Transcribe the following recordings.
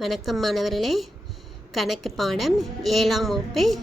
வணக்கம் மாணவர்களே. கணக்கு பாடம் ஏழாம் வகுப்பு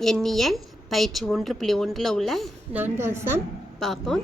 எண்ணியல் பயிற்சி ஒன்று புள்ளி ஒன்றில் உள்ள நான்காம் சம் பார்ப்போம்.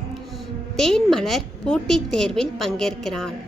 தேன்மலர் போட்டித் தேர்வில் பங்கேற்கிறாள்.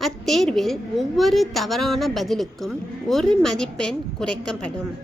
அத்தேர்வில் ஒவ்வொரு தவறான பதிலுக்கும் ஒரு மதிப்பெண் குறைக்கப்படும்.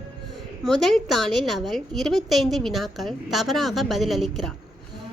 முதல் தாளில் அவள் இருபத்தைந்து வினாக்கள் தவறாக பதிலளிக்கிறாள்.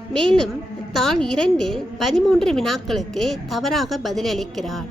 மேலும் தாள் இரண்டில் பதிமூன்று வினாக்களுக்கு தவறாக பதிலளிக்கிறாள்.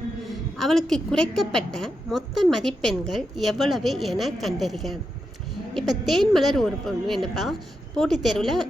அவளுக்கு குறைக்கப்பட்ட மொத்த மதிப்பெண்கள் எவ்வளவு என கண்டறிக. இப்போ தேன்மலர் ஒரு பொண்ணு என்னப்பா? போட்டித் தேர்வில்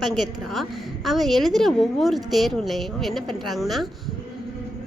பங்கேற்கிறா. அவள் எழுதுகிற ஒவ்வொரு தேர்வுலையும் என்ன பண்ணுறாங்கன்னா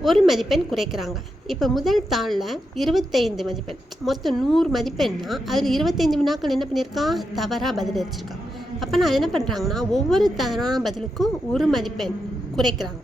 ஒரு மதிப்பெண் குறைக்கிறாங்க. இப்போ முதல் தாளில் இருபத்தைந்து மதிப்பெண். மொத்தம் நூறு மதிப்பெண்னா அதில் இருபத்தைந்து வினாக்கள் என்ன பண்ணியிருக்கான் தவறாக பதில் அடிச்சிருக்கான் அப்போ நான் என்ன பண்ணுறாங்கன்னா ஒவ்வொரு தவறான பதிலுக்கும் ஒரு மதிப்பெண் குறைக்கிறாங்க.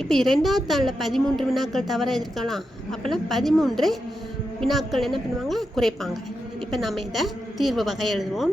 இப்போ இரண்டாவது தாளில் பதிமூன்று வினாக்கள் தவறாக எதிர்க்கலாம் அப்போனா பதிமூன்று வினாக்கள் என்ன பண்ணுவாங்க? குறைப்பாங்க. இப்போ நம்ம இதை தீர்வு வகை எழுதுவோம்.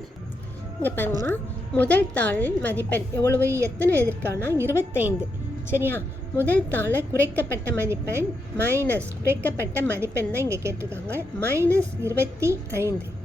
இங்கே பாருங்கம்மா. முதல் தாளில் மதிப்பெண் எவ்வளவு? எத்தனை எதிர்க்கானா? இருபத்தைந்து. சரியா? முதல் தாளில் குறைக்கப்பட்ட மதிப்பெண் மைனஸ் குறைக்கப்பட்ட மதிப்பெண் தான் இங்கே கேட்டிருக்காங்க. மைனஸ் இருபத்தி ஐந்து.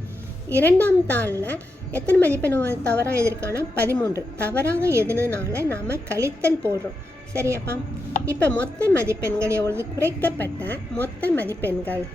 இரண்டாம் தாளில் எத்தனை மதிப்பெண் தவறாக எதிர்க்கான பதிமூன்று. தவறாக எதுனதுனால நாம் கழித்தல் போடுறோம். சரியாப்பா? இப்போ மொத்த மதிப்பெண்கள் எவ்வளவு? குறைக்கப்பட்ட மொத்த மதிப்பெண்கள்.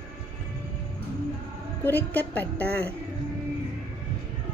குறைக்கப்பட்ட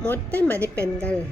மொத்த மதிப்பெண்கள்.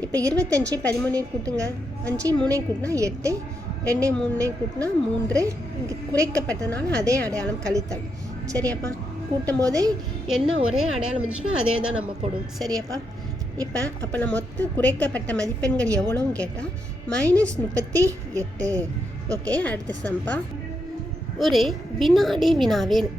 இப்போ இருபத்தஞ்சி பதிமூணையும் கூட்டுங்க. அஞ்சு மூணையும் கூட்டினா எட்டு ரெண்டே மூணையும் கூட்டினா மூன்று. இங்கே குறைக்கப்பட்டதுனால அதே அடையாளம் கழித்தல். சரியாப்பா? கூட்டும் போதே என்ன ஒரே அடையாளம் வந்துச்சுன்னா அதே தான் நம்ம போடுவோம். சரியாப்பா? இப்போ அப்போ நம்ம மொத்த குறைக்கப்பட்ட மதிப்பெண்கள் எவ்வளோன்னு கேட்டால் மைனஸ் முப்பத்தி எட்டு. ஓகே அடுத்த சம்பா ஒரு வினாடி வினாவில்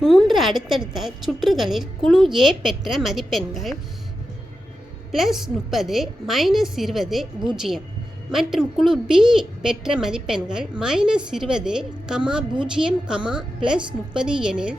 மூன்று அடுத்தடுத்த சுற்றுகளில் குழு ஏ பெற்ற மதிப்பெண்கள் ப்ளஸ் முப்பது மைனஸ் இருபது பூஜ்ஜியம். மற்றும் குழு பி பெற்ற மதிப்பெண்கள் மைனஸ் இருபது கமா பூஜ்ஜியம் கமா ப்ளஸ் முப்பது எனில்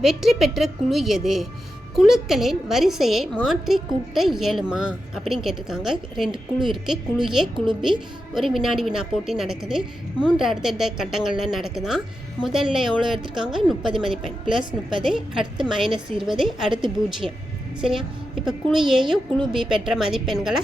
வெற்றி பெற்ற குழு எது? குழுக்களின் வரிசையை மாற்றி கூட்ட இயலுமா? அப்படின்னு கேட்டிருக்காங்க. ரெண்டு குழு இருக்குது குழு ஏ குழு பி ஒரு வினாடி வினா போட்டி நடக்குது. மூன்று அடுத்தடுத்த கட்டங்களில் நடக்குதான் முதல்ல எவ்வளோ எடுத்திருக்காங்க? முப்பது மதிப்பெண். ப்ளஸ் முப்பது அடுத்து மைனஸ் இருபது அடுத்து பூஜ்ஜியம். சரியா? இப்போ குழு ஏயும் குழு பி பெற்ற மதிப்பெண்களை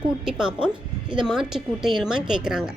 கூட்டி பார்ப்போம். இதை மாற்றி கூட்ட இயலுமா கேட்குறாங்க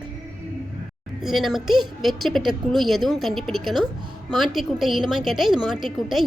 இதில் நமக்கு வெற்றி பெற்ற குழு எதுவும் கண்டுபிடிக்கணும். மாற்றி இலுமா கேட்டால் இது மாற்றி கூட்ட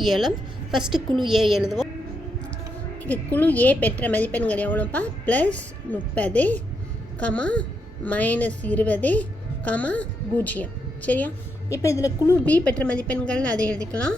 ஃபஸ்ட்டு குழு ஏ எழுதுவோம். இது குழு ஏ பெற்ற மதிப்பெண்கள் எவ்வளோப்பா? ப்ளஸ் முப்பது கமா மைனஸ் இருபது கமா பூஜ்ஜியம். சரியா? இப்போ இதில் குழு பி பெற்ற மதிப்பெண்கள் அதை எழுதிக்கலாம்.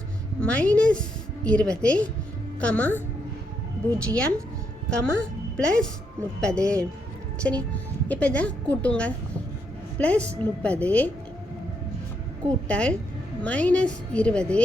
மைனஸ் இருபது கமா பூஜ்ஜியம் கமா ப்ளஸ் முப்பது. சரி இப்போ இதை கூட்டுங்க. ப்ளஸ் முப்பது கூட்டல் மைனஸ் இருபது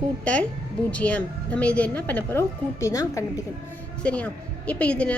கூட்டல் பூஜ்ஜியம். நம்ம இது என்ன பண்ண போகிறோம் கூட்டி தான் கண்டுபிடிக்கணும். சரியா? இப்போ இதில்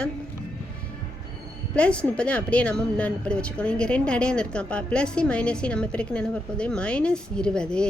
ப்ளஸ் முப்பது அப்படியே நம்ம முன்னாடி முப்பது வச்சுக்கணும். இங்கே ரெண்டு அடையாளம் இருக்காப்பா. ப்ளஸ்ஸையும் மைனஸு நம்ம பிறகு என்ன போகுது மைனஸ் இருபது.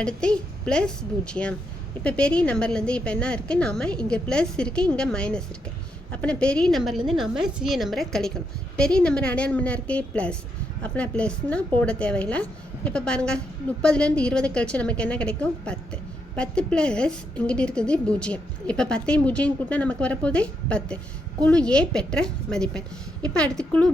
அடுத்து ப்ளஸ் பூஜ்ஜியம். இப்போ பெரிய நம்பர்லேருந்து இப்போ என்ன இருக்குது நாம் இங்கே ப்ளஸ் இருக்குது இங்கே மைனஸ் இருக்குது அப்போனா பெரிய நம்பர்லேருந்து நம்ம சிறிய நம்பரை கழிக்கணும். பெரிய நம்பர் அடையாளம் என்ன இருக்குது ப்ளஸ் அப்போனா ப்ளஸ்னால் போட தேவையில்லை. இப்போ பாருங்கள் முப்பதுலேருந்து இருபது கழிச்சு நமக்கு என்ன கிடைக்கும்? பத்து. பத்து ப்ளஸ் இங்கிட்டு இருக்குது பூஜ்ஜியம். இப்போ பத்தையும் பூஜ்ஜியம் கூட்டினா நமக்கு வரப்போதே பத்து. குழு ஏ பெற்ற மதிப்பெண். இப்போ அடுத்து குழு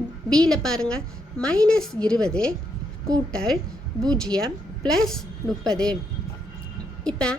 பியில் பாருங்கள் மைனஸ் இருபது கூட்டல் பூஜ்ஜியம் ப்ளஸ் முப்பது. இப்போ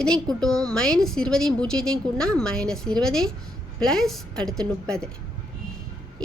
இதையும் கூட்டுவோம். மைனஸ் இருபதையும் பூஜ்ஜியத்தையும் கூட்டினா மைனஸ் இருபது. ப்ளஸ் அடுத்து முப்பது.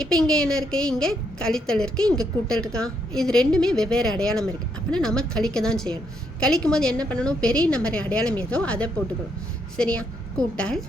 இப்போ இங்கே என்ன இருக்குது இங்கே கழித்தல் இருக்குது இங்கே கூட்டல் இருக்கான் இது ரெண்டுமே வெவ்வேறு அடையாளம் இருக்குது அப்படின்னா நம்ம கழிக்க தான் செய்யணும். கழிக்கும் போது என்ன பண்ணணும்? பெரிய நம்பர் அடையாளம் ஏதோ அதை போட்டுக்கணும். சரியா? கூட்டல்.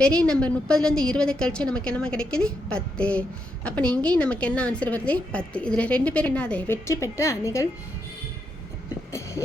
பெரிய நம்பர் முப்பதுலேருந்து இருபது கழிச்சு நமக்கு என்னமா கிடைக்கிது? பத்து. அப்போ இங்கேயும் நமக்கு என்ன ஆன்சர் வருது? பத்து. இதில் ரெண்டு பேர் என்னது வெற்றி பெற்ற அணிகள்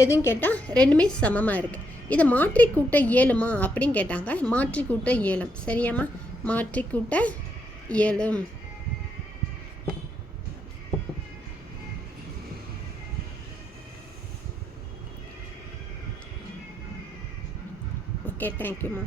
எதுன்னு கேட்டால் ரெண்டுமே சமமாக இருக்குது இதை மாற்றி கூட்ட இயலுமா அப்படின்னு கேட்டாங்க. மாற்றி கூட்ட இயலும் சரியாம்மா? மாற்றிக்கூட்ட இயலும். ஓகே தேங்க்யூம்மா